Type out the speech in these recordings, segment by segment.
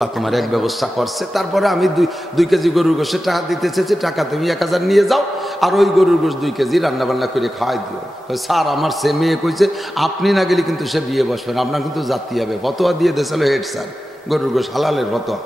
তোমার এক ব্যবস্থা করছে। তারপরে আমি দুই দুই কেজি গরুর গোষ্ঠের টাকা দিতে চেয়েছি, টাকা তুমি এক হাজার নিয়ে যাও, আর ওই গরুর গোশ দুই কেজি রান্না বান্না করে খাওয়াই দিও। স্যার, আমার সে মেয়ে কইছে, আপনি না গেলে কিন্তু সে বিয়ে বসবেন আপনার কিন্তু জাতি হবে। ফতোয়া দিয়ে দিয়েছিল হেড স্যার, গরুর গোশ হালালের ফতোয়া।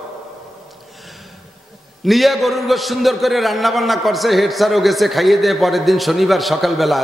নিয়ে গরুর গোশ সুন্দর করে রান্না বান্না করছে, হেড স্যারও গেছে খাইয়ে দিয়ে পরের দিন শনিবার সকালবেলা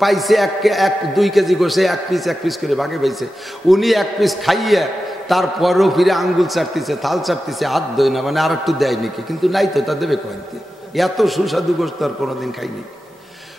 পাইছে এক এক, দুই কেজি গোষে এক পিস এক পিস করে ভাগে পাইছে। উনি এক পিস খাইয়ে তারপরও ফিরে আঙ্গুল চাটতেছে, থাল চাটতেছে, হাত দই না মানে আর একটু দেয় নাকি? কিন্তু নাই তো, তা দেবে কয়েকদিন এত সুস্বাদু গোস্ত আর কোনোদিন খাইনি।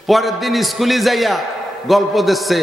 পরের দিন স্কুলে যাইয়া গল্প দিচ্ছে,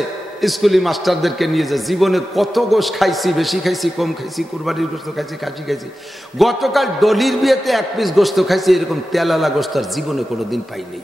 স্কুলি মাস্টারদেরকে নিয়ে যায় জীবনে কত গোশ খাইছি, বেশি খাইছি, কম খাইছি, কুরবানির গোস্ত খাইছি, খাসি খাইছি। গতকাল ডলির বিয়েতে এক পিস গোস্ত খাইছি, এরকম তেলালা গোস্ত আর জীবনে কোনো দিন পাইনি।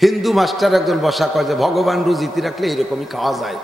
হিন্দু মাস্টার একজন বসা কয় যে, ভগবান রুজিতি রাখলে এরকমই খাওয়া যায়।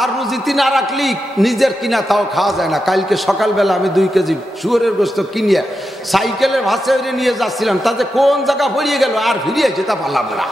আর রুজিতি না রাখলি, নিজের কিনা তাও খাওয়া যায় না। কালকে সকালবেলা আমি দুই কেজি শুয়ারের গোস্ত কিনিয়ে সাইকেলের ভাসে নিয়ে যাচ্ছিলাম। তাতে কোন জায়গা পড়িয়ে গেল? আর ফিরিয়ে যেতে পারলাম না।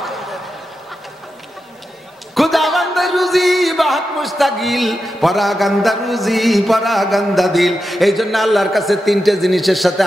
এই জন্য আল্লাহর কাছে তিনটে জিনিসের সাথে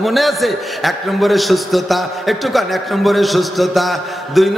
মনে আছে? এক নম্বরে সুস্থতা এক নম্বরে সুস্থতা, দুই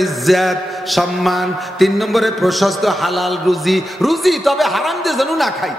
ইজ্জাত, সম্মান, তিন নম্বরে প্রশস্ত হালাল রুজি। রুজি তবে হারাম দিয়ে যেন না খাই।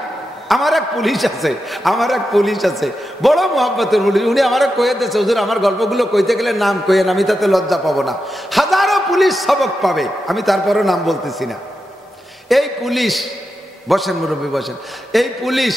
আমার এক পুলিশ আছে, আমার এক পুলিশ আছে। বড় মোহাম্মতের পুলিশ, উনি আমার কয়ে দিয়েছে, হুজুর, আমার গল্পগুলো কইতে গেলে নাম কইেন আমি তাতে লজ্জা পাবো না। হাজারো পুলিশ সবক পাবে, আমি তারপরও নাম বলতেছি না। এই পুলিশ, বসেন মুরব্বী, বসেন। এই পুলিশ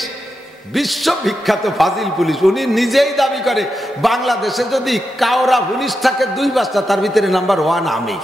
বিশ্ববিখ্যাত ফাজিল পুলিশ, উনি নিজেই দাবি করে, বাংলাদেশে যদি কাওরা পুলিশ থাকে দুই পাঁচটা, তার ভিতরে নাম্বার ওয়ান আমি।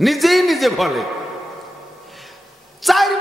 নিজেই নিজে বলে।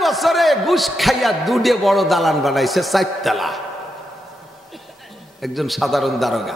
বছরে ঘুষ খাইয়া দুডে বড় দালান বানাইছে, চারতলা। একজন সাধারণ দারোগা।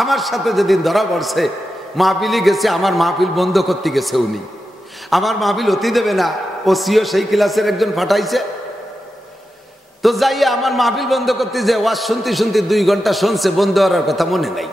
আমার সাথে যেদিন ধরা পড়ছে মাহফিলি গেছে, আমার মাহফিল বন্ধ করতে গেছে উনি। আমার মাহফিল অতি দেবে না, ও সিও সেই ক্লাসের একজন পাঠাইছে তো যাইয়া আমার মাহফিল বন্ধ করতে যে ওয়াজ শুনতে শুনতে দুই ঘণ্টা শুনছে, বন্ধ হওয়ার কথা মনে নাই।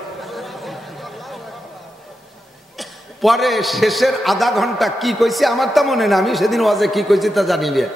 পরে শেষের আধা ঘণ্টা কি কইছে আমার তা মনে না আমি সেদিন ওয়াজে কি কইছি তা জানি না।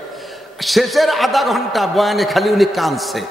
শেষের আধা ঘণ্টা বয়ানে খালি উনি কাঁদছে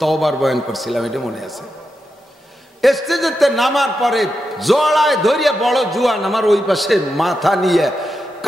তবার বয়ান করছিলাম, এটা মনে আছে। স্টেজেতে নামার পরে জড়ায় ধরিয়ে বড় জুয়ান আমার ওই পাশে মাথা নিয়ে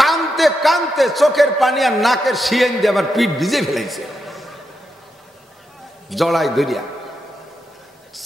কানতে কানতে চোখের পানি আর নাকের শিয়েন দিয়ে আমার পিঠ ভিজে ফেলাইছে। জড়াই ধরিয়া।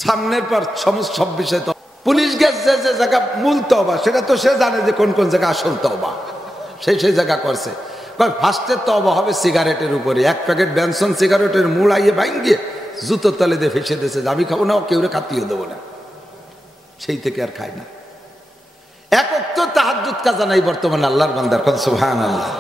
সামনের পর সমস্ত সব পুলিশ গেছে, যে জায়গা মূল তবা সেটা তো সে জানে যে কোন কোন জায়গা আসল তবা সেই সেই জায়গা করছে। ফার্স্টের তবা হবে সিগারেটের উপরে। এক প্যাকেট ব্যানসন সিগারেটের মূল আইয়ে ভাঙ্গিয়ে জুতোর তলে দিয়ে ফেসে দিয়েছে আমি খাব না কেউ খাতিও দেবো না। সেই থেকে আর খাই না। এক তো তাহাজুত কাজা নাই বর্তমানে আল্লাহর বান্দার কত সুবহান আল্লাহ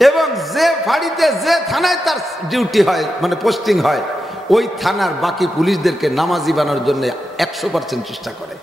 এবং যে ফাঁড়িতে যে থানায় তার ডিউটি হয় মানে পোস্টিং হয়, ওই থানার বাকি পুলিশদেরকে নামাজি বানানোর জন্য একশো পার্সেন্ট চেষ্টা করে।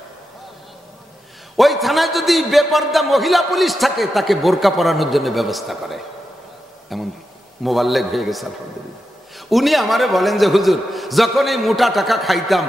ওই থানায় যদি বেপর্দা মহিলা পুলিশ থাকে, তাকে বোরকা পরানোর জন্য ব্যবস্থা করে। এমন মোবাইল লেগ হয়ে গেছে, আলহামদুলিল্লাহ। উনি আমারে বলেন যে, হুজুর, যখন এই মোটা টাকা খাইতাম,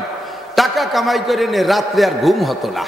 টাকা কামাই করে নে, রাত্রে আর ঘুম হতো না।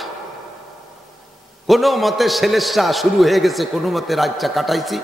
কোনো মতে সেলেসা শুরু হয়ে গেছে, কোনো মতে রাতটা কাটাইছি।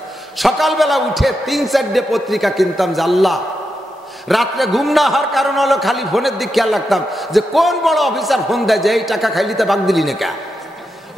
সকালবেলা উঠে তিন চারটে পত্রিকা কিনতাম যে আল্লাহ, রাত্রে ঘুম না হওয়ার কারণ হলো খালি ফোনের দিক খেয়াল রাখতাম যে কোন বড় অফিসার ফোন দেয় যে এই টাকা খাইলিতে বাগ দিলি না কে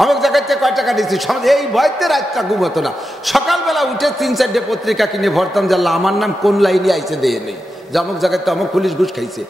অমুক থেকে কয় টাকা দিচ্ছি এই ভয়তে রাতটা ঘুম হতো না। সকালবেলা উঠে তিন চারটে পত্রিকা কিনে ভরতাম যে আল্লাহ, আমার নাম কোন লাইনে আইছে দিয়ে নেই। যে অমুক জায়গায় তো অমুক পুলিশ ঘুষ খাইছে।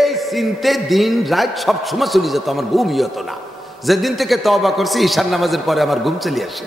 এই চিনতে দিন, রাত সব সময় চলে যেত, আমার ঘুমই হতো না। যেদিন থেকে তবা করছি ঈশান নামাজের পরে আমার ঘুম চলে আসে।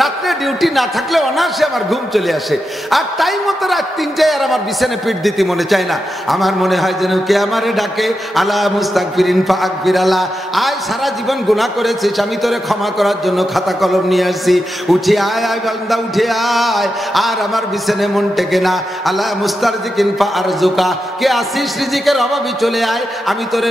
রাত্রে ডিউটি না থাকলে অনায়াসে আমার ঘুম চলে আসে। আর টাইম মতো রাত তিনটায় আর আমার বিছানে পিঠ দিতে মনে চায় না। আমার মনে হয় যেন কে আমারে ডাকে, আলা মুস্তাক ফিরিন ফাক ফিরালা আয়, সারা জীবন গুণা করেছিস, আমি তোরে ক্ষমা করার জন্য খাতা কলম নিয়ে আসছি। উঠে আয় আয় বান্দা, উঠে আয়। আর আমার বিছানে মন টেকে না। আলা মুস্তার জিকিন ফা আর জোকা কে আসিস রিজিকের অভাবই চলে আয়, আমি তোরে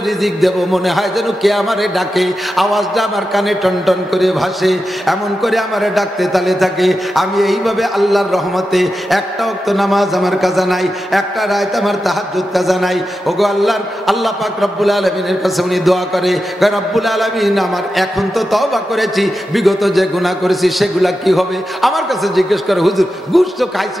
রিজিক দেব। মনে হয় যেন কে আমারে ডাকে। আওয়াজটা আমার কানে টন টন করে ভাসে। এমন করে আমারে ডাকতে তালে থাকে। আমি এইভাবে আল্লাহর রহমতে একটা অক্ত নামাজ আমার কাজা নাই, একটা রায়ত আমার তাহাজ্জুদ কাজা নাই। ওগো আল্লাহর, আল্লাহ পাক রব্বুল আলমিনের কাছে উনি দোয়া করে রব্বুল আলমিন, আমার এখন তো তওবা করেছি, বিগত যে গুনাহ করেছি, সেগুলা কি হবে? আমার কাছে জিজ্ঞেস করে, হুজুর ঘুষ তো খাইছি,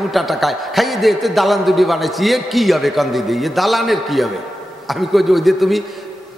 মোটা টাকায়, খাইয়ে দিয়ে দালান দুটি বানাইছি, এ কি হবে কান্দি দিয়ে? দালানের কি হবে? আমি কই যে, ওই যে তুমি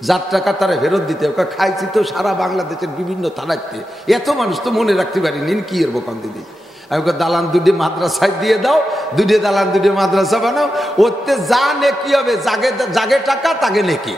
যার টাকা তারা ফেরত দিতে ওকে খাইছি তো সারা বাংলাদেশের বিভিন্ন থানাতে এত মানুষ তো মনে রাখতে পারিনি কি এর বোকান দিদি? আমি ওকে দালান দুটি মাদ্রাসায় দিয়ে দাও, দুটি দালান, দুটি মাদ্রাসা বানাও, ওতে যা নে কি হবে জাগে জাগে টাকা তাকে নেকি।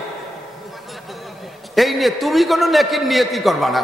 এই নিয়ে তুমি কোনো নেকির নিয়তি করবা না।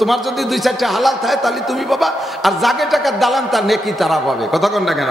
তোমার যদি দুই চারটে হালাল থাকে, তাহলে তুমি পাবা, আর জাগে টাকার দালান, তার নেকি তারা পাবে। কথা কন না কেন?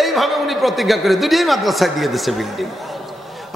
এইভাবে উনি প্রতিজ্ঞা করে দুটিই মাদ্রাসায় দিয়ে দিচ্ছে বিল্ডিং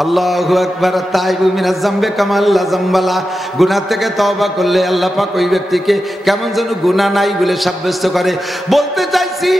আল্লাহু আকবার তাইবু মিনাজ জামবে কামাল্লা জামবালা। গুনাহ থেকে তওবা করলে আল্লাহ পাক ওই ব্যক্তিকে কেমন যেন গুনাহ নাই বলে সাব্যস্ত করে। বলতে চাইছি,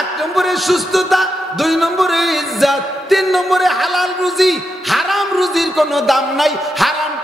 এক নম্বরে সুস্থতা, দুই নম্বরে ইজ্জত, তিন নম্বরে হালাল রুজি, হারাম রুজির কোনো দাম নাই।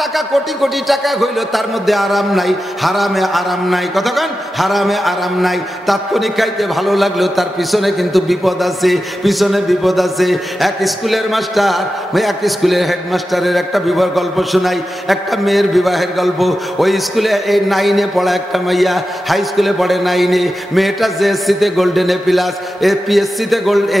টাকা, কোটি কোটি টাকা হইল, তার মধ্যে আরাম নাই, হারামে আরাম নাই। কতক্ষণ হারামে আরাম নাই। তাৎক্ষণিক খাইতে ভালো লাগল, তার পিছনে কিন্তু বিপদ আছে, পিছনে বিপদ আছে। এক স্কুলের মাস্টার এক স্কুলের হেডমাস্টারের একটা বিবাহ গল্প শোনাই, একটা মেয়ের বিবাহের গল্প। ওই স্কুলে এই নাইনে পড়া একটা মাইয়া, হাই স্কুলে পড়ে নাইনে। মেয়েটা জেএসসিতে গোল্ডেন এ প্লাস এ পিএসসিতে গোল্ড এ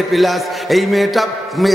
প্লাস এই মেয়েটা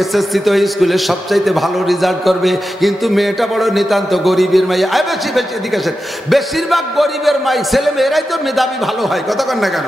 এসএসসিতে ওই স্কুলে সবচাইতে ভালো রেজাল্ট করবে। কিন্তু মেয়েটা বড় নিতান্ত গরিবের মাইয়া। আয় বেশি বেশি, এদিকে আসেন। বেশিরভাগ গরিবের মাই, ছেলে মেয়েরাই তো মেধাবী ভালো হয় কতক্ষণ না কেন?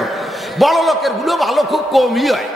বড় লোকেরগুলো ভালো, খুব কমই হয়।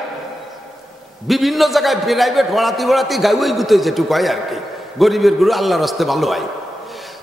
বিভিন্ন জায়গায় প্রাইভেট পড়াতি পড়াতি গাউই গুতো যেটুকু হয় আর কি। গরিবের গুরু আল্লাহর হস্তে ভালো হয়।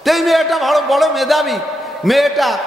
তো এই মেয়েটা বড় বড় মেধাবী। মেয়েটা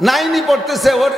নাইনি পড়তেছে, ওর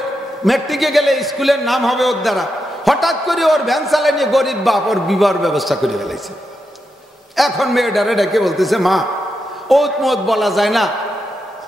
মেট্রিকে গেলে স্কুলের নাম হবে ওর দ্বারা। হঠাৎ করে ওর ভ্যান চালাই নিয়ে গরিব বাপ ওর বিবাহর ব্যবস্থা করে ফেলাইছে। এখন মেয়েটারে ডেকে বলতেছে, মা ওত বলা যায় না।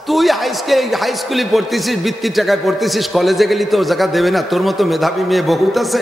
তুই হাই স্কুলে হাই স্কুলে পড়তেছিস, বৃত্তির টাকায় পড়তেছিস কলেজে গেলি তো জায়গা দেবে না। তোর মতো মেধাবী মেয়ে বহুত আছে।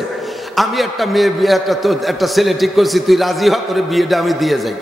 আমি একটা মেয়ে একটা তো একটা ছেলে ঠিক করছি, তুই রাজি হ, তোর বিয়েটা আমি দিয়ে যাই।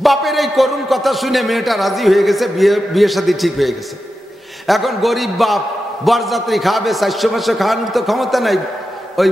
বাপের এই করুণ কথা শুনে মেয়েটা রাজি হয়ে গেছে, বিয়ে বিয়ের সাথে ঠিক হয়ে গেছে। এখন গরিব বাপ, বরযাত্রী খাবে, চারশো পাঁচশো খাওয়ানোর তো ক্ষমতা নাই। ওই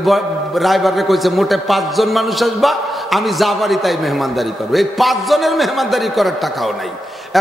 রায়বারে কইছে, মোটে পাঁচজন মানুষ আসবা, আমি যা পারি তাই মেহমানদারি করব। এই পাঁচজনের মেহমানদারি করার টাকাও নাই।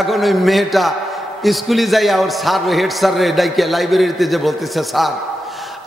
এখন ওই মেয়েটা স্কুলে যাইয়া ওর স্যার, হেড স্যার ডাইকে লাইব্রেরিতে যে বলতেছে, স্যার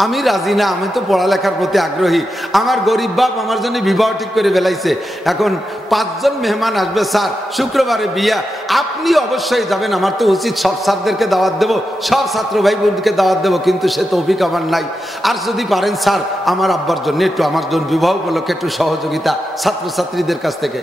আমি রাজি না, আমি তো পড়ালেখার প্রতি আগ্রহী। আমার গরিব বাপ আমার জন্য বিবাহ ঠিক করে বেলাইছে এখন পাঁচজন মেহমান আসবে, স্যার, শুক্রবারে বিয়া। আপনি অবশ্যই যাবেন, আমার তো উচিত সব স্যারদেরকে দাওয়াত দেবো, সব ছাত্র ভাই বোনকে দাওয়াত দেবো, কিন্তু সে তৌফিক আমার নাই। আর যদি পারেন, স্যার, আমার আব্বার জন্য একটু, আমার জন্য বিবাহ উপলক্ষে একটু সহযোগিতা ছাত্রছাত্রীদের কাছ থেকে।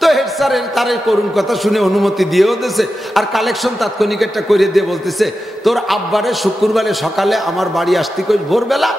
তো হেড স্যারের তার এই করুণ কথা শুনে অনুমতি দিয়েও দিয়েছে আর কালেকশন তাৎক্ষণিক একটা করে দিয়ে বলতেছে, তোর আব্বারে শুক্রবারে সকালে আমার বাড়ি আসতে কই ভোরবেলা,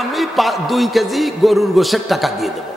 আমি দুই কেজি গরুর গোশের টাকা দিয়ে দেব।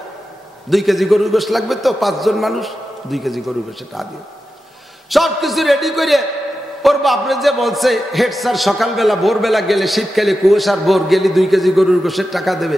দুই কেজি গরুর গোশ লাগবে তো পাঁচজন মানুষ, দুই কেজি গরুর গোশের টাকা দিয়ে সব কিছু রেডি করে ওর বাপরে যে বলছে, হেড স্যার সকালবেলা, ভোরবেলা গেলে শীতকালে কুয়াশার ভোর গেলে দুই কেজি গরুর গোশের টাকা দেবে।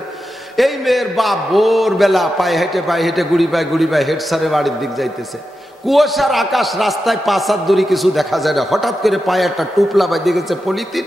এই মেয়ের বাপ ভোরবেলা পায়ে হেঁটে পায়ে হেঁটে গুড়ি পায়ে গুড়ি পায়ে হেড স্যারের বাড়ির দিক যাইতেছে। কুয়াশার আকাশ রাস্তায় পাঁচ হাত দূরে কিছু দেখা যায় না। হঠাৎ করে পায়ে একটা টুপলা বাঁধে গেছে পলিথিন।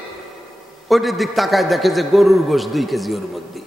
ওইটির দিক তাকায় দেখে যে গরুর গোশ দুই কেজি ওর মধ্যে।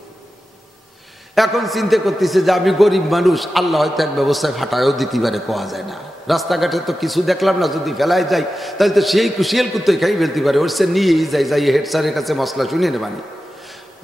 এখন চিন্তা করতেছে যে আমি গরিব মানুষ, আল্লাহ হয়তো এক ব্যবস্থায় ফাটায়ও দিতে পারে, কোয়া যায় না। রাস্তাঘাটে তো কিছু দেখলাম না, যদি ফেলায় যাই তাহলে তো সেই কুশিয়াল কুত্তই খাই ফেলতে পারে। ওর সে নিয়েই যাই যাই, হেড স্যারের কাছে মশলা শুনে নেবানি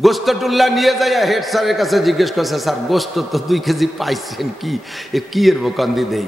গোস্ত টুল্লা নিয়ে যাই হেড স্যারের কাছে জিজ্ঞেস করছে, স্যার গোস্ত তো দুই কেজি পাইছেন কি? কি এর বোকান্দি দেই?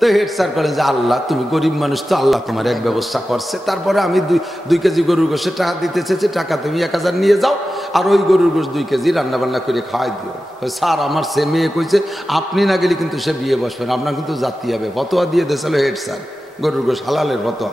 তো হেড স্যার করে যে, আল্লাহ, তুমি গরিব মানুষ তো, আল্লাহ তোমার এক ব্যবস্থা করছে। তারপরে আমি দুই দুই কেজি গরুর গোষ্ঠের টাকা দিতে চেয়েছি, টাকা তুমি এক হাজার নিয়ে যাও, আর ওই গরুর গোশ দুই কেজি রান্নাবান্না করে খাওয়াই দিও। স্যার, আমার সে মেয়ে কইছে, আপনি না গেলে কিন্তু সে বিয়ে বসবেন আপনার কিন্তু জাতি হবে। ফতোয়া দিয়ে দিয়েছিল হেড স্যার, গরুর গোশ হালালের ফতোয়া।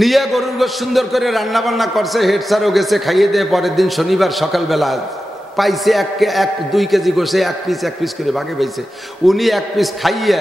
নিয়ে গরুর গোশ সুন্দর করে রান্না বান্না করছে, হেড স্যারও গেছে, খাইয়ে দিয়ে পরের দিন শনিবার সকালবেলা পাইছে এক এক, দুই কেজি গোসে এক পিস এক পিস করে ভাগে পাইছে। উনি এক পিস খাইয়ে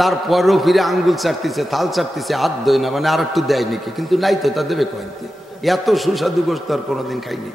তারপরও ফিরে আঙ্গুল চাটতেছে, থাল চাটতেছে, হাত ধোয় না মানে আর একটু দেয় নাকি? কিন্তু নাই তো, তা দেবে কয়েনতে এত সুস্বাদু গোস্ত আর কোনোদিন খাইনি।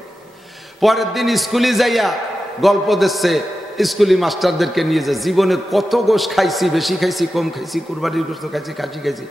পরের দিন স্কুলে যাইয়া গল্প দিচ্ছে স্কুলি মাস্টারদেরকে নিয়ে যে জীবনে কত গোশ খাইছি, বেশি খাইছি, কম খাইছি, কুরবানির গোস্ত খাইছি, খাসি খাইছি।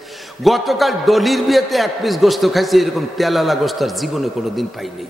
গতকাল ডলির বিয়েতে এক পিস গোস্ত খাইছি, এরকম তেলালা গোস্ত আর জীবনে কোনো দিন পাইনি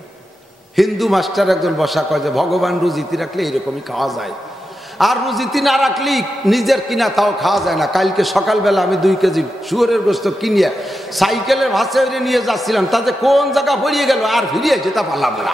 হিন্দু মাস্টার একজন বসা কয় যে, ভগবান রুজিতি রাখলে এরকমই খাওয়া যায়। আর রুজিতি না রাখলেই নিজের কিনা তাও খাওয়া যায় না। কালকে সকালবেলা আমি দুই কেজি শুয়োরের গোস্ত কিনিয়ে সাইকেলের ভাসে নিয়ে যাচ্ছিলাম। তাতে কোন জায়গা ভরিয়ে গেল? আর ফিরিয়ে যেতে পারলাম না।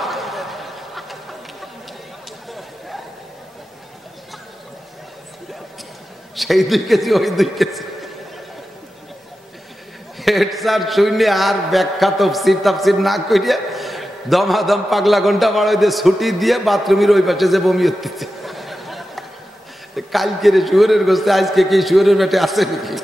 সেই দুই কেজি ওই দুই কেজি হেড স্যার শুনে আর ব্যাখ্যা তফসির তাফসির না করিয়ে দমাদম পাগলা ঘণ্টা বাড়াই দিয়ে ছুটি দিয়ে বাথরুমের ওই পাশে যে বমি হতেছে কালকে রে শুয়ারের গোস্তে, আজকে কি শুয়ারের পেটে আছে নাকি?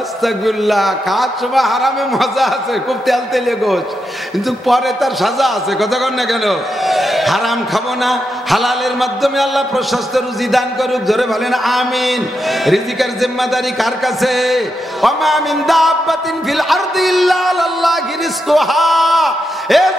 আস্তাগুল্লাহ খাওয়ার সময় হারামে মজা আছে, খুব তেল তেলে গোছ কিন্তু পরে তার সাজা আছে কতক্ষণ না কেন? হারাম খাব না, হালালের মাধ্যমে আল্লাহ প্রশস্ত রুজি দান করুক ধরে বলেন আমিন। রিজিকের জিম্মাদারি কার কাছে?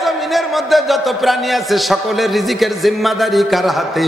জমিনের মধ্যে যত প্রাণী আছে, সকলের রিজিকের জিম্মাদারি কার হাতে?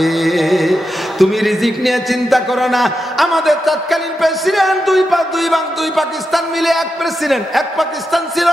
তুমি রিজিক নিয়ে চিন্তা করো না। আমাদের তৎকালীন প্রেসিডেন্ট, দুই দুই দুই পাকিস্তান মিলে এক প্রেসিডেন্ট, এক পাকিস্তান ছিল।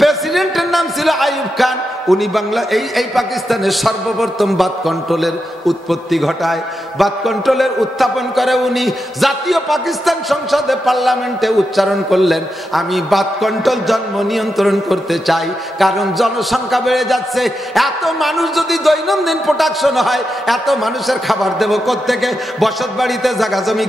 প্রেসিডেন্টের নাম ছিল আইয়ুব খান। উনি বাংলা, এই এই পাকিস্তানের সর্বপ্রথম বাদ কন্ট্রোলের উৎপত্তি ঘটায়। বাদ কন্ট্রোলের উত্থাপন করে উনি জাতীয় পাকিস্তান সংসদে পার্লামেন্টে উচ্চারণ করলেন। আমি বাদ কন্ট্রোল জন্ম নিয়ন্ত্রণ করতে চাই, কারণ জনসংখ্যা বেড়ে যাচ্ছে। এত মানুষ যদি দৈনন্দিন প্রোডাকশন হয়, এত মানুষের খাবার দেবো থেকে বসত বাড়িতে জায়গা জমি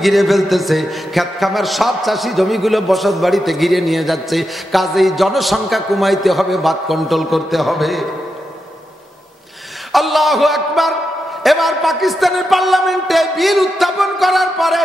ঘিরে ফেলতেছে। খেত খামার সব চাষি জমিগুলো বসত বাড়িতে ঘিরে নিয়ে যাচ্ছে। কাজেই জনসংখ্যা কমাইতে হবে বাদ কন্ট্রোল করতে হবে। আল্লাহ একবার এবার পাকিস্তানের পার্লামেন্টে বিল উত্থাপন করার পরে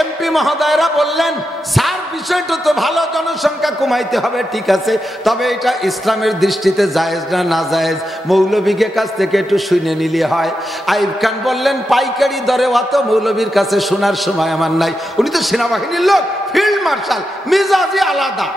এমপি মহোদয়রা বললেন, স্যার, বিষয়টা তো ভালো, জনসংখ্যা কমাইতে হবে, ঠিক আছে, তবে এটা ইসলামের দৃষ্টিতে জায়েজ না না জায়েজ। মৌলবীকে কাছ থেকে একটু শুনে নিলে হয়। আইব খান বললেন, পাইকারি দরে অত মৌলবীর কাছে শোনার সময় আমার নাই। উনি তো সেনাবাহিনীর লোক, ফিল্ড মার্শাল মিজাজি আলাদা।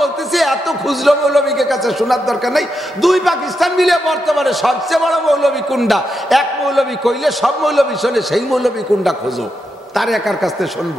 বলতেছি, এত খুচরো মৌলবীকে কাছে শোনার দরকার নেই। দুই পাকিস্তান মিলে বর্তমানে সবচেয়ে বড় মৌলবী কুন্ডা এক মৌলবী কইলে সব মৌলবী শোনে, সেই মৌলবী কুন্ডা খোঁজো? তার একার কাছ থেকে শুনব।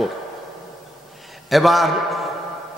এবার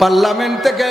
পার্লামেন্ট থেকে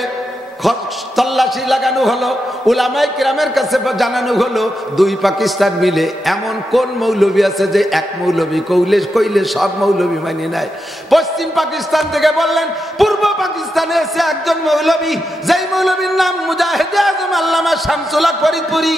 তল্লাশি লাগানো হলো উলামাই কিরামের কাছে জানানো হলো, দুই পাকিস্তান মিলে এমন কোন মৌলবী আছে যে এক মৌলবী কইলে কইলে সব মৌলবী মানে নাই। পশ্চিম পাকিস্তান থেকে বললেন, পূর্ব পাকিস্তানে এসে একজন মৌলবী, যেই মৌলবীর নাম মুজাহিদে আজম আল্লামা শামসুল্লাহ ফরিদপুরি।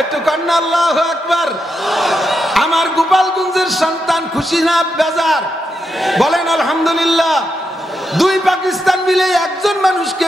একটু কন্যা আল্লাহ একবার আমার গোপালগঞ্জের সন্তান খুশি না বেজার। বলেন, আলহামদুলিল্লাহ। দুই পাকিস্তান মিলে একজন মানুষকে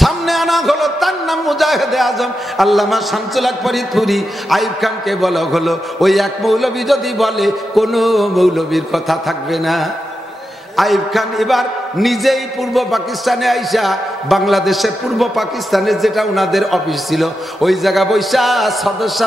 সামনে আনা হলো, তার নাম মুজাহিদে আজম। আল্লামা শামসুলাক ফরিদপুরি, আইব খানকে বলা হলো, ওই এক মৌলবী যদি বলে, কোনো মৌলবীর কথা থাকবে না। আইব খান এবার নিজেই পূর্ব পাকিস্তানে আইসা বাংলাদেশের পূর্ব পাকিস্তানে যেটা ওনাদের অফিস ছিল, ওই জায়গা বৈশা সদস্য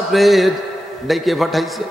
ডেকে পাঠাইছে।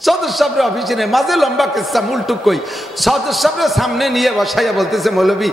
সদর সাহেবের অফিসে নেই মাঝে লম্বা কেসা মুলটুক কই সদর সাহেবের সামনে নিয়ে বসাইয়া বলতেছে মৌলবী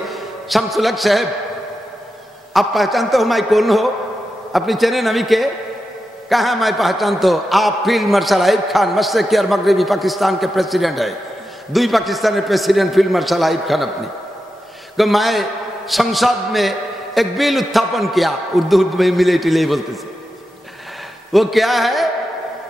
শামসুল হক সাহেব आप पहचानते हो मैं कौन हो अपनी चेने नवी के कहा मैं पहचानते हो आप फील्ड मार्शल आइब खान मशरकी और मगरबी पाकिस्तान के प्रेसिडेंट है दुई पाकिस्तान के प्रेसिडेंट फील्ड मार्शल आइब खान अपनी तो मैं संसद में एक बिल उत्थापन किया उर्दू में मिलेटिले बोलते से वो क्या है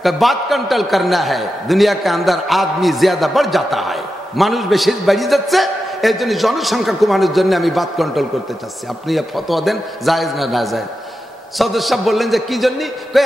कि बात कंट्रोल करना है दुनिया के अंदर आदमी ज्यादा बढ़ जाता है মানুষ বেশি বেড়ে যাচ্ছে এর জন্য জনসংখ্যা কমানোর জন্য আমি বাদ কন্ট্রোল করতে চাচ্ছি আপনি ফতোয়া দেন জায়েজ না না যায় সদস্য বললেন যে কি জন্য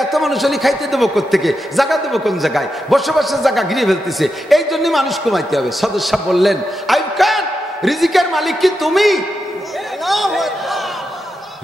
এত মানুষ হলে খাইতে দেবো থেকে জায়গা দেবো কোন জায়গায় বসবাসের জায়গা ঘিরে ফেলতেছে এই জন্য মানুষ কমাইতে হবে সদস্য বললেন আইব খান রিজিকের মালিক কি তুমি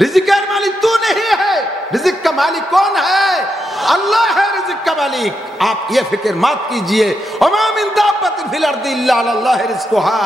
রিজিকের মালিক তু নেই হ্যাঁ রিজিক কা মালিক কোন হ্যাঁ আল্লাহ হ্যাঁ রিজিক কা মালিক। আপ ইয়ে ফিকের মাত কিজিয়ে। ওমামিন দাব্বাতিন ফিল আরদি ইল্লা আল্লাহ রিজকুহা।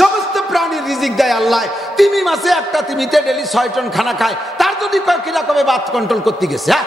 সমস্ত প্রাণীর রিজিক দেয় আল্লাহ। তিমি মাসে একটা তিমিতে ডেলি ছয় টন খানা খায়। তার যদি কয় কিরকমে বাত কন্ট্রোল করতে গেছে হ্যাঁ?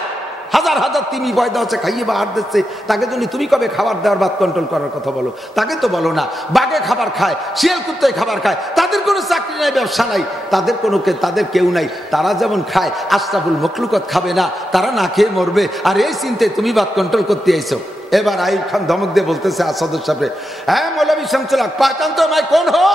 হাজার হাজার তিমি পয়দা হচ্ছে খাইয়ে বা হার দিচ্ছে। তাকে জন্য তুমি কবে খাবার দেওয়ার বাদ কন্ট্রোল করার কথা বলো? তাকে তো বলো না। বাঘে খাবার খায়, শিয়াল কুত্তায় খাবার খায়। তাদের কোনো চাকরি নাই, ব্যবসা নাই। তাদের কোনো তাদের কেউ নাই। তারা যেমন খায়, আশরাফুল মখলুকত খাবে না। তারা না খেয়ে মরবে। আর এই চিন্তে তুমি বাদ কন্ট্রোল করতে আইছো। এবার আইব খান ধমক দিয়ে বলতেছে আসাদ সাহেব হ্যাঁ মৌলবী শামসুল্লাহ পাচান তো মাই কোন হো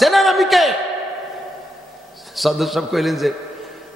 চেনেন আমি কে? সদর সাহেব কইলেন যে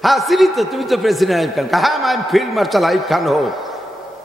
हाँ सिरी तो तुम तो प्रेसिडेंट आइब खान कहा मैं फील्ड मार्शल आइब खान हो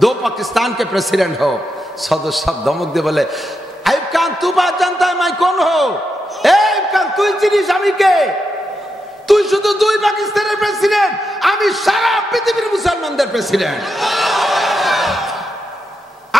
दो पाकिस्तान के प्रेसिडेंट हो सदर साहब धमक दे बोले आइब खान तू बात जानता है मैं कौन हो ए आइब खान তুই চিনিস আমি কে তুই শুধু দুই পাকিস্তানের প্রেসিডেন্ট আমি সারা পৃথিবীর মুসলমানদের প্রেসিডেন্ট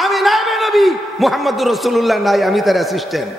আমি নাইবে নবী মুহাম্মদুর রসুল্লাহ নাই আমি তার অ্যাসিস্ট্যান্ট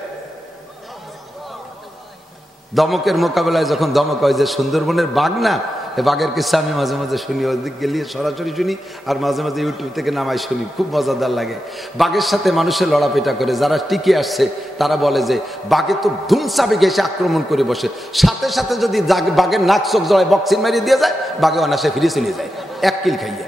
দমকের মোকাবেলায় যখন দমক হয় যে সুন্দরবনের বাঘ না এ বাঘের কিসা আমি মাঝে মাঝে শুনি, ওদিক গেলে সরাসরি শুনি আর মাঝে মাঝে ইউটিউব থেকে নামাই শুনি, খুব মজাদার লাগে। বাঘের সাথে মানুষের লড়াপেটা করে, যারা টিকে আসছে, তারা বলে যে বাঘে তো ধুমসাবে এসে আক্রমণ করে বসে। সাথে সাথে যদি বাঘের নাক চোখ জড়ায় বক্সিং মারিয়ে দিয়ে যায়, বাঘে অনাসে ফিরে চলে যায়। এক কিল খাইয়ে।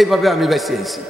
এইভাবে আমি বেঁচে আইছি।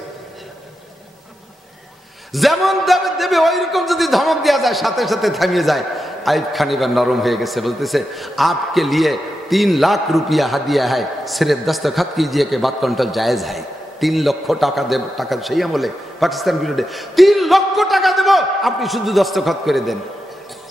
যেমন দেবে দেবে ওই রকম যদি ধমক দেওয়া যায়, সাথে সাথে থামিয়ে যায়। আইব খান এবার নরম হয়ে গেছে, বলতেছে, আপকে লিয়ে तीन लाख रुपया हदिया है सिर्फ दस्तखत कीजिए के बाद कंट्रोल जायज है তিন লক্ষ টাকা দেব টাকা সেই আমলে পাকিস্তান বিরুদ্ধে তিন লক্ষ টাকা দেব আপনি শুধু দস্তখত করে দেন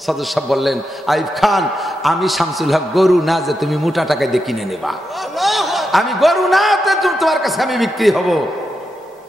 সদস্য বললেন আইব খান আমি শামসুল হক গরু না যে তুমি মোটা টাকায় দিয়ে কিনে নেবা আমি গরু না তো তোমার কাছে আমি বিক্রি হব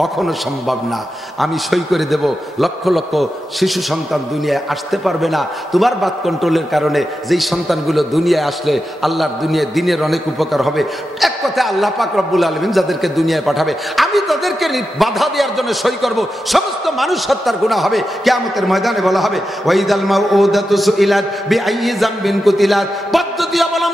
কখনো সম্ভব না। আমি সই করে দেব, লক্ষ লক্ষ শিশু সন্তান দুনিয়ায় আসতে পারবে না। তোমার বাদ কন্ট্রোলের কারণে যেই সন্তানগুলো দুনিয়ায় আসলে আল্লাহর দুনিয়ায় দিনের অনেক উপকার হবে। এক কথায় আল্লাহ পাক রব্বুল আলমিন যাদেরকে দুনিয়ায় পাঠাবে, আমি তাদেরকে বাধা দেওয়ার জন্য সই করব। সমস্ত মানুষ হত্যার গুণা হবে। কে কেয়ামতের ময়দানে বলা হবে, ওয়াইদাল মাউদাতু সুইলাত বিআইয়ি যামবিন কুতিলাত। পদ্ধতি অবলম্বন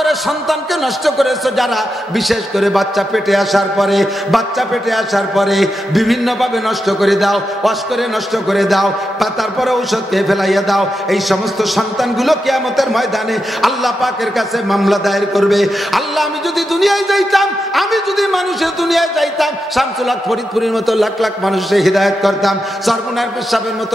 করে সন্তানকে নষ্ট করেছে যারা? বিশেষ করে বাচ্চা পেটে আসার পরে, বাচ্চা পেটে আসার পরে বিভিন্নভাবে নষ্ট করে দাও, ওয়াশ করে নষ্ট করে দাও, বা তারপরে ঔষধ খেয়ে ফেলাইয়া দাও। এই সমস্ত সন্তানগুলো কেয়ামতের ময়দানে আল্লাহ পাকের কাছে মামলা দায়ের করবে। আল্লাহ, আমি যদি দুনিয়ায় যাইতাম, আমি যদি মানুষের দুনিয়ায় যাইতাম, শামসুল হক ফরিদপুরের মতো লাখ লাখ মানুষের হৃদায়ত করতাম, সর্বনার পেশাবের মতো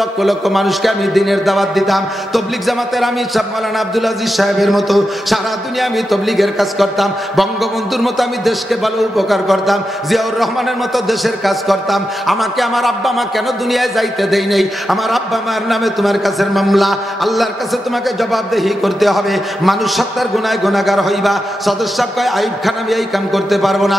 লক্ষ লক্ষ মানুষকে আমি দিনের দাওয়াত দিতাম তবলিক জামাতের আমি সাহ মৌলানা আব্দুল আজিজ সাহেবের মতো সারা দুনিয়া আমি তবলিগের কাজ করতাম, বঙ্গবন্ধুর মতো আমি দেশকে ভালো উপকার করতাম, জিয়াউর রহমানের মতো দেশের কাজ করতাম। আমাকে আমার আব্বা মা কেন দুনিয়ায় যাইতে দেই নেই? আমার আব্বা মার নামে তোমার কাছের মামলা, আল্লাহর কাছে তোমাকে জবাবদেহি করতে হবে। মানুষ সত্তার গুনায় গুণাগার হইবা। সদর সাহেব কয় আইব খান, আমি এই কাম করতে পারব না।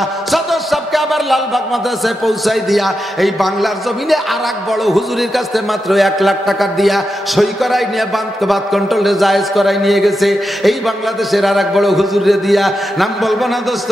সদর সাহেবকে আবার লালবাগ মাদ্রাসায় পৌঁছাই দিয়া, এই বাংলার জমিনে আর এক বড় হুজুরির কাছ মাত্র এক লাখ টাকা দিয়া সই করাই নিয়ে বাঁধ বাদ কন্ট্রোলে জায়েজ করাই নিয়ে গেছে। এই বাংলাদেশের আর এক বড় হুজুরে দিয়া নাম বলব না দোস্ত?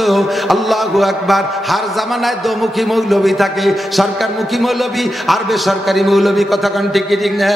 আল্লাহ আকবার। হার জামানায় দোমুখী মৌলবী থাকে। সরকারমুখী মৌলবী, আর বেসরকারি মৌলবী কথা কান? ঠিক না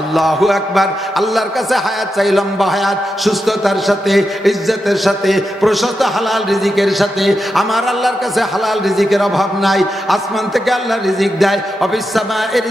আল্লাহ আকবার। আল্লাহর কাছে হায়াত চাই, লম্বা হায়াত, সুস্থতার সাথে, ইজ্জতের সাথে, প্রশস্ত হালাল রিজিকের সাথে। আমার আল্লাহর কাছে হালাল রিজিকের অভাব নাই। আসমান থেকে আল্লাহ রিজিক দেয়। অবিসামা এর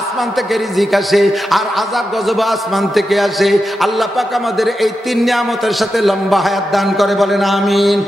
আসমান থেকে রিজিক আসে, আর আযাব গজব আসমান থেকে আসে। আল্লাহ পাক আমাদের এই তিন নিয়ামতের সাথে লম্বা হায়াত দান করে বলেন, আমিন।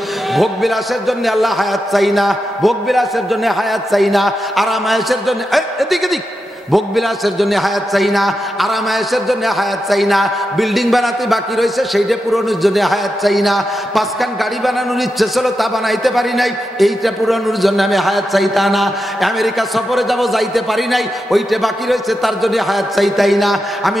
ভোগ বিলাসের জন্য আল্লাহ হায়াত চাই না, ভোগ বিলাসের জন্য হায়াত চাই না আরাম আয়েশের জন্য এদিক এদিক। ভোগ বিলাসের জন্য হায়াত চাই না আরাম আয়েসের জন্য হায়াত চাই না, বিল্ডিং বানাতে বাকি রয়েছে সেইটা পুরনোর জন্য হায়াত চাই না, পাঁচখান গাড়ি বানানোর ইচ্ছে ছিল তা বানাইতে পারি নাই, এইটা পুরনোর জন্য আমি হায়াত চাই তা না, আমেরিকা সফরে যাব যাইতে পারি নাই, ওইটা বাকি রয়েছে তার জন্য হায়াত চাই তাই না, আমি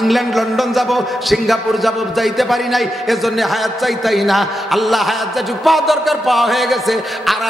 ইংল্যান্ড, লন্ডন যাব, সিঙ্গাপুর যাব যাইতে পারি নাই, এজন্য হায়াত চাই তাই না, আল্লাহ হায়াত যেটুকু পাওয়া দরকার পাওয়া হয়ে গেছে, আর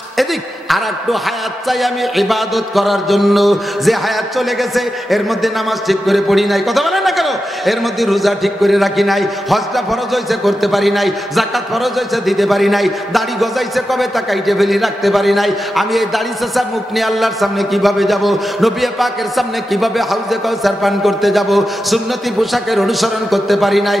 এদিক, আর একটু হায়াত চাই আমি ইবাদত করার জন্য। যে হায়াত চলে গেছে, এর মধ্যে নামাজ ঠিক করে পড়ি নাই। কথা বলেন না কেন? এর মধ্যে রোজা ঠিক করে রাখি নাই, হজটা ফরজ হয়েছে, করতে পারি নাই জাকাত ফরজ হয়েছে, দিতে পারি নাই, দাড়ি গজাইছে কবে তা কাইটে ফেলি, রাখতে পারি নাই। আমি এই দাড়ি চেঁচা মুখ নিয়ে আল্লাহর সামনে কীভাবে যাব? নবী পাকের সামনে কীভাবে হাউজে কাউসার পান করতে যাব? সুন্নতি পোশাকের অনুসরণ করতে পারি নাই।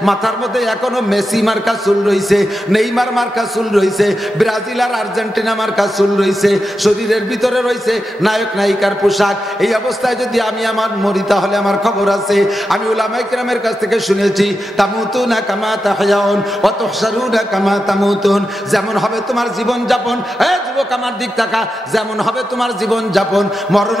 মাথার মধ্যে এখনও মেসি মার্কা চুল রইছে, নেইমার মার্কা চুল রইছে, ব্রাজিল আর আর্জেন্টিনা মার্কা চুল রয়েছে শরীরের ভিতরে রয়েছে নায়ক নায়িকার পোশাক। এই অবস্থায় যদি আমি আমার মরি, তাহলে আমার খবর আছে। আমি উলামাইকরামের কাছ থেকে শুনেছি তামুতু না কামা তাহায়াউন অত সারু না কামা তামুতুন। যেমন হবে তোমার জীবন যাপন হ্যাঁ যুবক আমার দিক থাকা যেমন হবে তোমার জীবন যাপন, মরণ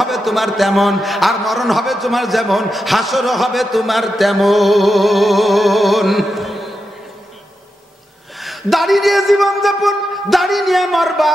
হবে তোমার তেমন, আর মরণ হবে তোমার যেমন হাসরও হবে তোমার তেমন। দাড়ি নিয়ে জীবন যাপন, দাড়ি নিয়ে মরবা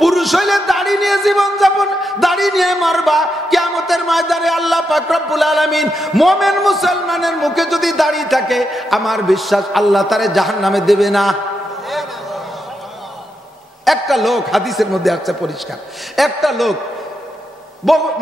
পুরুষ হইলে দাড়ি নিয়ে জীবন যাপন, দাড়ি নিয়ে মারবা। কেমতের ময়দানে আল্লাহ পাকরবুল আলমিন মোমেন মুসলমানের মুখে যদি দাড়ি থাকে, আমার বিশ্বাস আল্লাহ তারে জাহান নামে দেবে না। একটা লোক হাদিসের মধ্যে আসছে পরিষ্কার। একটা লোক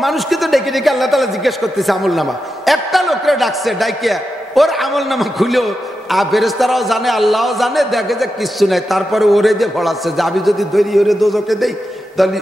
মানুষকে তো ডেকে ডেকে আল্লাহ তালা জিজ্ঞেস করতেছে আমল নামা একটা লোকরে ডাকছে, ডাইকে, ওর আমল নামা খুলেও আর ফেরেস্তারাও জানে, আল্লাহও জানে, দেখে যে কিচ্ছু নাই। তারপরে ওরে যে ফড়াচ্ছে যে আমি যদি দৈরি ওরে দোজকে দেই, তাহলে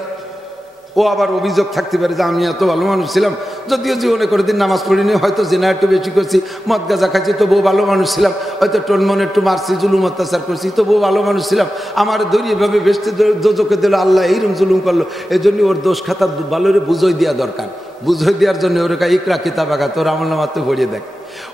ও আবার অভিযোগ থাকতে পারে যে আমি এত ভালো মানুষ ছিলাম। যদিও জীবনে করে দিন নামাজ পড়িনি, হয়তো জেনা একটু বেশি করছি, মদ গাজা খাচ্ছি তবুও ভালো মানুষ ছিলাম। হয়তো টনমন একটু মারছি, জুলুম অত্যাচার করছি, তবুও ভালো মানুষ ছিলাম। আমার দৈরি এভাবে বেসতে দোজকে দিল, আল্লাহ এইরকম জুলুম করল। এই জন্য ওর দোষ খাতা ভালোরে বুঝোই দেওয়া দরকার। বুঝোই দেওয়ার জন্য ওর ইকরা কিতাব আঘাত তোর আমল নামাতে ভরিয়ে দেখ।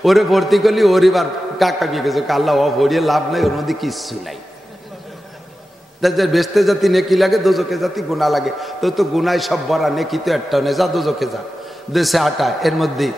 ওরে ভর্তি করলি ওর এবার কাকা বিয়ে গেছে আল্লাহ ও ভরিয়ে লাভ নাই, ওর মধ্যে কিচ্ছু নাই। বেসতে জাতি নেকি লাগে দোজকে জাতি গুণা লাগে। তো তো গুনায় সব বড়া নেকি তো একটা নেই, যা দোজকে যা। দেশে আটা, এর মধ্যে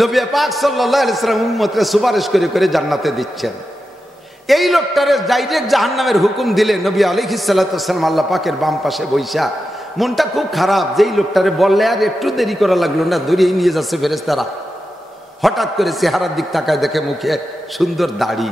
নবিয়া পাক সাল্লাম উম্মতরে সুপারিশ করে করে জান্নাতে দিচ্ছেন। এই লোকটারে ডাইরেক্ট জাহান নামের হুকুম দিলে নবী আলিহি সাল্লাম আল্লাহ পাকের বাম পাশে বৈশা মনটা খুব খারাপ। যেই লোকটারে বললে, আর, একটু দেরি করা লাগল না, দূরেই নিয়ে যাচ্ছে ফেরেস্তারা হঠাৎ করে চেহারার দিক তাকায় দেখে মুখে সুন্দর দাড়ি।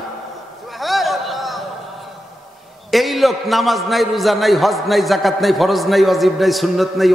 এই লোক নামাজ নাই, রোজা নাই, হজ নাই জাকাত নাই, ফরজ নাই অজিব নাই, সুন্নত নাই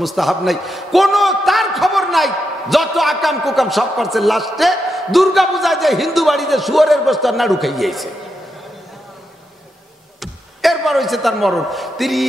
মুস্তাহাব নাই, কোন তার খবর নাই। যত আকাম কুকাম সব করছে, লাস্টে দুর্গা পূজায় যে হিন্দু বাড়িতে শুয়ারের বস্তার নাড়ু খাইয়েছে এরপর হয়েছে তার মরণ। তিনি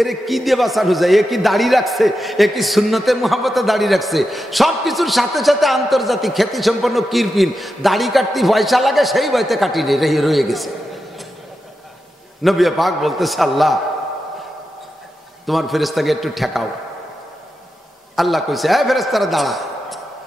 এর কি দিয়ে বাঁচানো যায়? এ কি দাড়ি রাখছে? এ কি শূন্যতে মোহাম্মতে দাড়ি রাখছে? সব কিছুর সাথে সাথে আন্তর্জাতিক খ্যাতি সম্পন্ন কিরপিন। দাড়ি কাটতে পয়সা লাগে, সেই বইতে কাটিয়ে রয়ে গেছে। নবিয়া পাক বলতেছে, আল্লাহ, তোমার ফেরেস্তাকে একটু ঠেকাও। আল্লাহ কইছে হ্যাঁ ফেরেস্তারা দাঁড়া।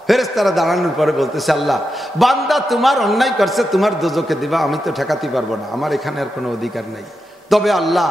ফেরেস্তারা দাঁড়ানোর পরে বলতেছে, আল্লাহ, বান্দা তোমার অন্যায় করছে, তোমার দোজকে দিবা, আমি তো ঠেকাতে পারব না। আমার এখানে আর কোনো অধিকার নাই। তবে আল্লাহ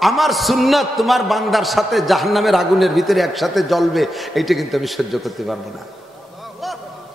আমার সুন্নাত তোমার বান্দার সাথে জাহান্নামের আগুনের ভিতরে একসাথে জ্বলবে, এইটা কিন্তু আমি সহ্য করতে পারব না।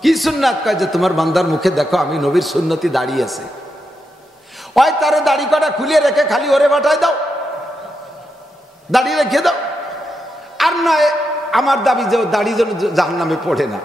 কি সুন্নাত? কয় যে তোমার বান্দার মুখে দেখো আমি নবীর সুন্নতি দাঁড়িয়ে আছে। ওই তারে দাড়ি কটা খুলিয়ে রেখে খালি ওরে বাটায় দাও। দাঁড়িয়ে রেখে দাও। আর নয়, আমার দাবি যে দাড়ি যেন জাহান নামে পড়ে না।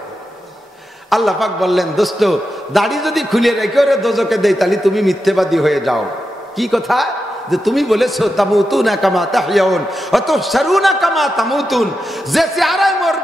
আল্লাহ পাক বললেন, দোস্ত, দাড়ি যদি খুলিয়ে রেখে ওরে দোজকে দেয় তাহলে তুমি মিথ্যেবাদী হয়ে যাও। কি কথা? যে তুমি বলেছ, তামুতুন কামা তাহিয়াউন অত সারুনা কামা তামুতুন যে চেহারায় মর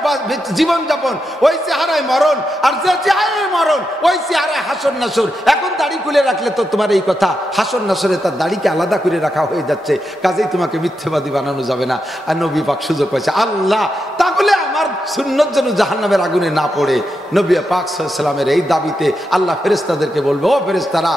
জীবন যাপন ওই চেহারায় মরণ আর যে চেহারায় মরণ ওই চেহারায় হাসন নাসর এখন দাড়ি খুলে রাখলে তো তোমার এই কথা হাসন নাসরে তার দাড়িকে আলাদা করে রাখা হয়ে যাচ্ছে, কাজেই তোমাকে মিথ্যেবাদী বানানো যাবে না আর নবী পাক সুযোগ পাইছে। আল্লাহ, তাহলে আমার সুন্নত যেন জাহান্নামের আগুনে না পড়ে। নবী পাক সাল্লামের এই দাবিতে আল্লাহ ফেরেস্তাদেরকে বলবে, ও ফেরেস্তারা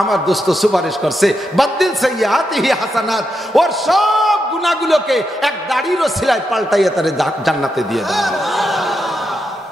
আমার দোস্ত সুপারিশ করছে, বাদ্দিল সাইয়াতিহি হাসানাত, ওর সব গুণাগুলোকে এক দাড়ির সিলাই পাল্টাইয়া তারে জান্নাতে দিয়ে দাও।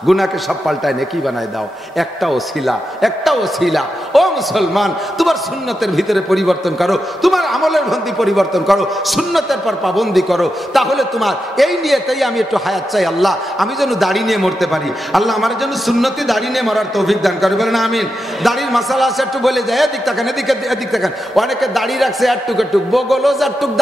গুনাকে সব পাল্টায়, নেকি বানায় দাও। একটা ওসিলা একটা ওসিলা ও মুসলমান, তোমার সুন্নতের ভিতরে পরিবর্তন করো, তোমার আমলের ভন্দি পরিবর্তন করো, সুন্নতের পর পাবন্দি করো। তাহলে তোমার এই নিয়েতেই আমি একটু হায়াত চাই আল্লাহ, আমি যেন দাড়ি নিয়ে মরতে পারি। আল্লাহ আমার জন্য সুন্নতি দাড়ি নিয়ে মরার তৌফিক দান করে, বলেন আমিন। দাড়ির মশালা আছে, একটু বলে যায়, এদিক থাকেন এদিকে, এদিক থাকেন অনেকে দাড়ি রাখছে একটুক একটুক বগলও যারটুক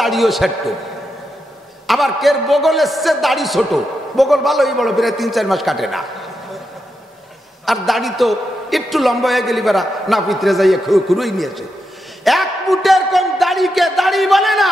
দাড়িও সেটুক আবার কের বগল এসছে? দাড়ি ছোট। বগল ভালোই বড়, প্রায় তিন, চার মাস কাটে না। আর দাড়ি তো একটু লম্বা হয়ে গেলি বেড়া না পিতরে যাইয়ে খুরুই নিয়েছে এক ফুটের কম দাড়িকে দাড়ি বলে না।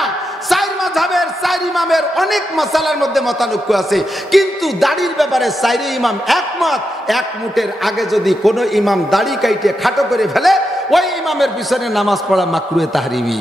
চার মাঝাবের, চার ইমামের অনেক মশালার মধ্যে মতানৈক্য আছে। কিন্তু দাড়ির ব্যাপারে চাইরে ইমাম একমত। এক মুটের আগে যদি কোনো ইমাম দাড়ি কাইটে খাটো করে ফেলে, ওই ইমামের পিছনে নামাজ পড়া মাকরুয়ে তাহারিবি।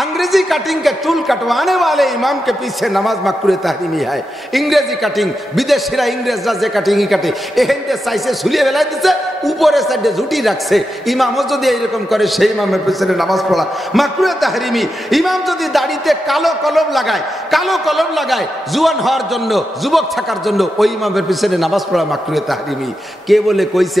अंग्रेजी कटिंग के चूल कटवाने वाले इमाम के पीछे नमाज मकरूर तहरीमी है इंग्रेजी কাটিং বিদেশিরা ইংরেজরা যে কাটিংই কাটে এখানতে চাইছে ঝুলিয়ে বেলায় দিচ্ছে উপরে সাইডে ঝুটি রাখছে ইমামও যদি এইরকম করে সেই ইমামের পিছনে নামাজ পড়া মাকরুয়ে তাহরিমি ইমাম যদি দাড়িতে কালো কলম লাগায় কালো কলম লাগায় জুয়ান হওয়ার জন্য যুবক থাকার জন্য ওই ইমামের পিছনে নামাজ পড়া মাকরুয়ে তাহরিমি কে বলে কইছে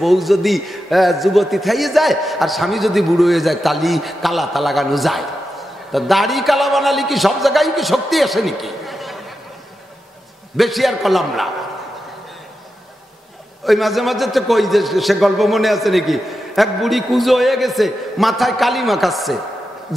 বউ যদি আহ, যুবতী থাইয়ে যায় আর স্বামী যদি বুড়ো হয়ে যায় তালি কালা তা লাগানো যায় তা দাড়ি কালা বানালি কি সব জায়গায় কি শক্তি আসে নাকি? বেশি আর কলাম না। ওই মাঝে মাঝে তো কই যে সে গল্প মনে আছে নাকি? এক বুড়ি কুজো হয়ে গেছে, মাথায় কালি মাখাচ্ছে।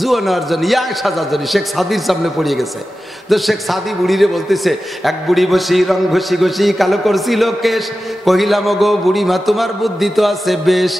জুয়া নেওয়ার জন্য, ইয়াং সাজার জন্য, শেখ সাদির সামনে পড়িয়ে গেছে। তো শেখ সাদি বুড়িরে বলতেছে, এক বুড়ি বসি, রং ঘষি ঘষি, কালো করছিল কেশ। কহিলাম গো বুড়ি মা তোমার বুদ্ধি তো আছে বেশ।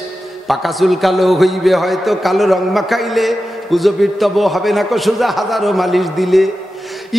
পাকা চুল কালো হইবে হয়তো, কালো রং মাখাইলে পুজো পিটতব হবে না সোজা হাজারো মালিশ দিলে।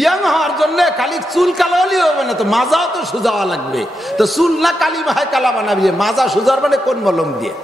ইয়াং হওয়ার জন্য কালি চুল কালো হবে না তো মাজাও তো সোজা লাগবে। তো চুল না কালি মাহায় কালা বানাবি, মাজা সোজার মানে কোন মলম দিয়ে?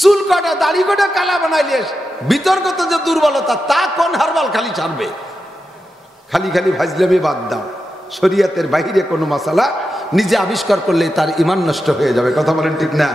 চুল কটা, দাড়ি কটা কালা বানাইলে, বিতর্কত যে দুর্বলতা, তা কোন হারবাল খালি ছাড়বে? খালি খালি ভাজলামে বাদ দাও। শরিয়াতের বাহিরে কোনো মশালা নিজে আবিষ্কার করলে তার ইমান নষ্ট হয়ে যাবে। কথা বলেন ঠিক না?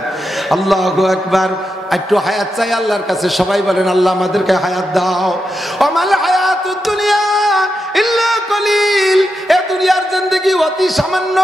আল্লাহ একবার একটু হায়াত চাই আল্লাহর কাছে। সবাই বলেন, আল্লাহ, আমাদেরকে হায়াত দাও। আমার হায়াত দুনিয়া ইল্লা কলিল। এ দুনিয়ার জিন্দেগি অতি সামান্য।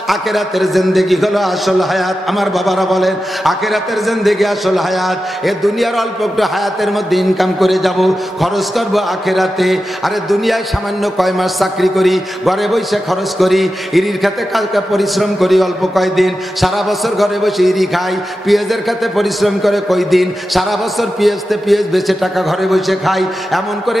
আখিরাতের জিন্দেগি হলো আসল হায়াত। আমার বাবারা বলেন, আখিরাতের জিন্দেগি আসল হায়াত। এ দুনিয়ার অল্প একটু হায়াতের মধ্যে ইনকাম করে যাব, খরচ করব আখেরাতে। আরে দুনিয়ায় সামান্য কয় মাস চাকরি করি, ঘরে বসে খরচ করি, ইরির খাতে কালকে পরিশ্রম করি অল্প কয়দিন। সারা বছর ঘরে বসে ইরি খাই, পেঁয়াজের খাতে পরিশ্রম করে কয়দিন। সারা বছর পেঁয়াজতে পেঁয়াজ বেচে টাকা ঘরে বসে খাই। এমন করে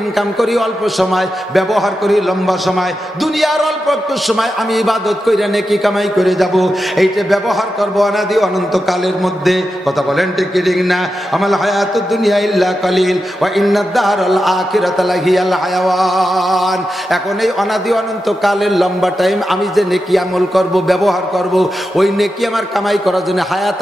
ইনকাম করি অল্প সময়, ব্যবহার করি লম্বা সময়, দুনিয়ার অল্প একটু সময় আমি ইবাদত কইরা নেকি কামাই করে যাব। এইটা ব্যবহার করব অনাদি অনন্তকালের মধ্যে। কথা বলেন ঠিক ঠিক না? আমার হায়াত দুনিয়া ইল্লা কালিল, ওয়া ইন্না দারাল আখিরাত লাহিয়াল হায়াওয়ান। এখন এই অনাদি অনন্ত কালের লম্বা টাইম আমি যে নেকি আমল করব, ব্যবহার করব, ওই নেকি আমার কামাই করার জন্য হায়াত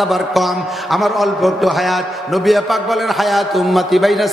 আবার কম। আমার অল্প একটু হায়াত। নবী পাক বলেন, হায়াত উম্মতি বাইনা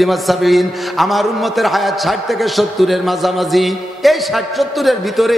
ডিমাসাবিন আমার উম্মতের হায়াত ষাট থেকে সত্তরের মাঝামাঝি। এই ষাট সত্তরের ভিতরে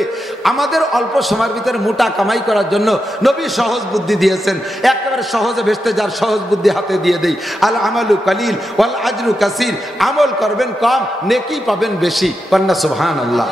আমাদের অল্প সময়ের ভিতরে মোটা কামাই করার জন্য নবী সহজ বুদ্ধি দিয়েছেন। একেবারে সহজে ভেসতে যার সহজ বুদ্ধি হাতে দিয়ে দেই। আল আমালু কালিল, ওয়াল আজরু কাসির। আমল করবেন কম, নেকি পাবেন বেশি। কন্যা সুবহান আল্লাহ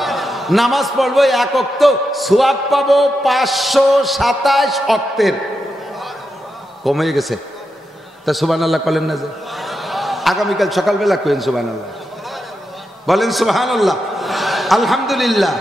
নামাজ পড়ব এক অক্ত সোয়াব পাবো পাঁচশো সাতাশ অক্তের। কমে গেছে। তা সুবান আল্লাহ কলেন না যে। আগামীকাল সকালবেলা কেন সুবান আল্লাহ বলেন সুহান আলহামদুলিল্লাহ।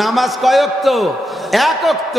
নামাজ কয়ক্ত এক অক্ত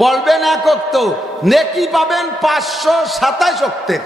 পড়বেন এক অক্ত নেকি পাবেন পাঁচশো সাতাশ অক্তের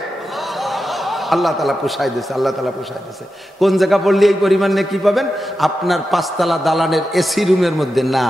আল্লাহ তালা পোষায় দিয়েছে আল্লাহ তালা পোষায় দিয়েছে কোন জায়গা পড়লে এই পরিমাণ কি পাবেন? আপনার পাঁচতলা দালানের এসি রুমের মধ্যে, না।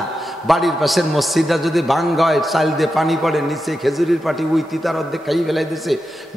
বাড়ির পাশের মসজিদটা যদি ভাঙ্গা হয়, চাল দিয়ে পানি পড়ে, নিচে খেজুরির পাটি উই তিতার অর্ধেক খাই ফেলাই দিছে।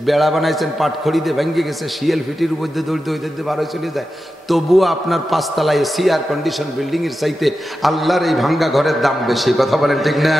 বেড়া বানাইছেন, পাট খড়ি দিয়ে ভেঙে গেছে, শিয়াল ফিটির দিয়ে দৌড়তে দৌড়তে দৌড়তে বার হয়ে চলে যায়। তবুও আপনার পাঁচতলা এসি আর কন্ডিশন বিল্ডিংয়ের চাইতে আল্লাহর এই ভাঙ্গা ঘরের দাম বেশি। কথা বলেন ঠিক না?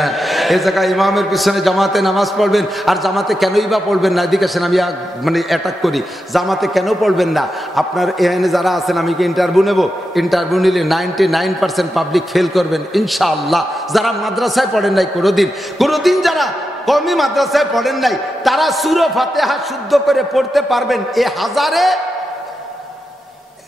এ জায়গায় ইমামের পিছনে জামাতে নামাজ পড়বেন, আর জামাতে কেনই বা পড়বেন না? এদিকে আসেন, আমি মানে অ্যাটাক করি। জামাতে কেন পড়বেন না? আপনার এখানে যারা আছেন, আমি কি ইন্টারভিউ নেব? ইন্টারভিউ নিলে ninety nine percent public fail করবেন, ইনশাআল্লাহ। যারা মাদ্রাসায় পড়েন নাই, কোনোদিন কোনোদিন যারা কমই মাদ্রাসায় পড়েন নাই, তারা সুরো ফাতেহা শুদ্ধ করে পড়তে পারবেন। এ হাজারে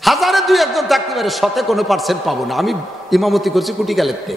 হাজারে দুই একজন থাকতে পারে, শতে কোনো পার্সেন্ট পাবো না। আমি ইমামতি করছি কুটিকালেতে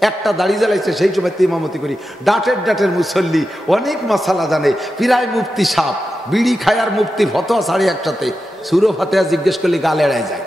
একটা দাড়ি জ্বালাইছে, সেই সময় তেমামতি করি। ডাটের ডাটের মুসল্লি, অনেক মশালা জানে, পিরায় মুফতি সাপ, বিড়ি খায়ার মুফতি ফতোয়া সাড়ে একটাতে সুরো ফাতেয়া জিজ্ঞেস করলে গাল এড়ায় যায়।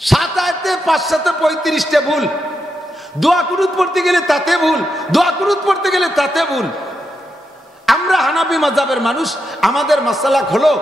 সাতাতে পাঁচশোতে পঁয়ত্রিশটা ভুল। দোয়া কুরুত পড়তে গেলে তাতে ভুল, দোয়া কুরুত পড়তে গেলে তাতে ভুল। আমরা হানাবি মাজাবের মানুষ, আমাদের মাসালাক হলো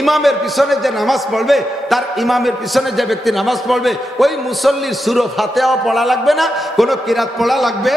ইমামের পিছনে যে নামাজ পড়বে, তার ইমামের পিছনে যে ব্যক্তি নামাজ পড়বে, ওই মুসল্লির সুরফ ফাতেও পড়া লাগবে না, কোনো কিরাত পড়া লাগবে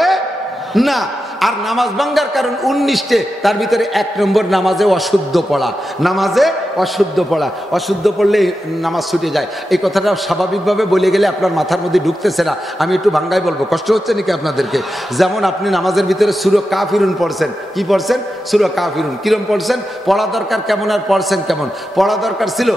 না। আর নামাজ ভাঙ্গার কারণ উনিশটে তার ভিতরে এক নম্বর নামাজে অশুদ্ধ পড়া। নামাজে অশুদ্ধ পড়া। অশুদ্ধ পড়লে নামাজ ছুটে যায়। এই কথাটা স্বাভাবিকভাবে বলে গেলে আপনার মাথার মধ্যে ঢুকতেছে না। আমি একটু বাংলায় বলব। কষ্ট হচ্ছে নাকি আপনাদেরকে? যেমন আপনি নামাজের ভিতরে সুরো কাফিরুন পড়ছেন। কি পড়ছেন? সুরো কাফিরুন। কিরম পড়ছেন? পড়া দরকার কেমন আর পড়ছেন কেমন? পড়া দরকার ছিল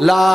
লা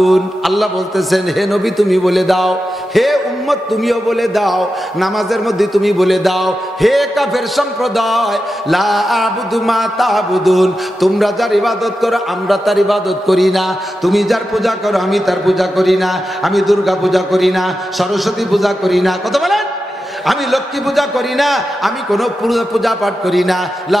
আল্লাহ বলতেছেন, হে নবী, তুমি বলে দাও। হে উম্মত, তুমিও বলে দাও। নামাজের মধ্যে তুমি বলে দাও। হে কাফের সম্প্রদায়, লা আবুদু মা তাবুদুন। তোমরা যার ইবাদত করো, আমরা তার ইবাদত করি না। তুমি যার পূজা করো, আমি তার পূজা করি না। আমি দুর্গা পূজা করি না। সরস্বতী পূজা করি না। কথা বলেন? আমি লক্ষ্মী পূজা করি না, আমি কোনো পূজা- পাঠ করি না। লা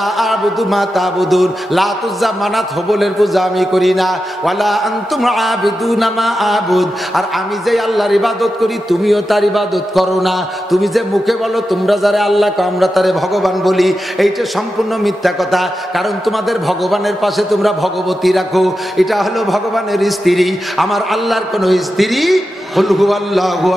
আবুদু মা তাবুদুন, লা মানাত হবলের পূজা আমি করি না। ওয়ালা আনতুম আবিদুনা মা আবুদ, আর আমি যে আল্লাহর ইবাদত করি, তুমিও তার ইবাদত করো না। তুমি যে মুখে বলো, তোমরা যারা আল্লাহকে, আমরা তারে ভগবান বলি। এইটা সম্পূর্ণ মিথ্যা কথা, কারণ তোমাদের ভগবানের পাশে তোমরা ভগবতী রাখো। এটা হলো ভগবানের স্ত্রী। আমার আল্লাহর কোনো স্ত্রী কুল হুয়াল্লাহু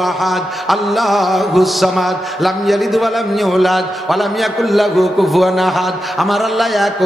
আহাদ আল্লাহুস সামাদ, লাম ইয়ালিদ ওয়া লাম ইউলাদ, ওয়া লাম ইয়াকুল লাহু কুফুয়ান আহাদ। আমার আল্লাহ এক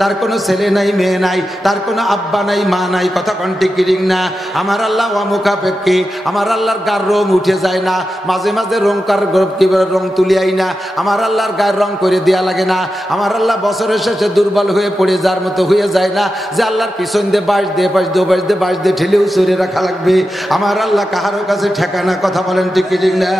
তার কোনো ছেলে নাই, মেয়ে নাই, তার কোনো আব্বা নাই, মা নাই, কথা কোন কিরিং না। আমার আল্লাহ অমুখাপেক্ষী, আমার আল্লাহর গার রং উঠে যায় না, মাঝে মাঝে রং কার কিবার রং তুলিয়াই না। আমার আল্লাহর গায়ের রং করে দেয়া লাগে না। আমার আল্লাহ বছরের শেষে দুর্বল হয়ে পড়ে যার মতো হয়ে যায় না, যে আল্লাহর পিছন দিয়ে বাঁশ দিয়ে পাশ দো বাঁশ দিয়ে বাঁশ দিয়ে ঠেলেও চড়ে রাখা লাগবে। আমার আল্লাহ কাহারও কাছে ঠেকানা কথা বলেন ঠিক ঠিক না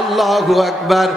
আল্লাহ আকবার।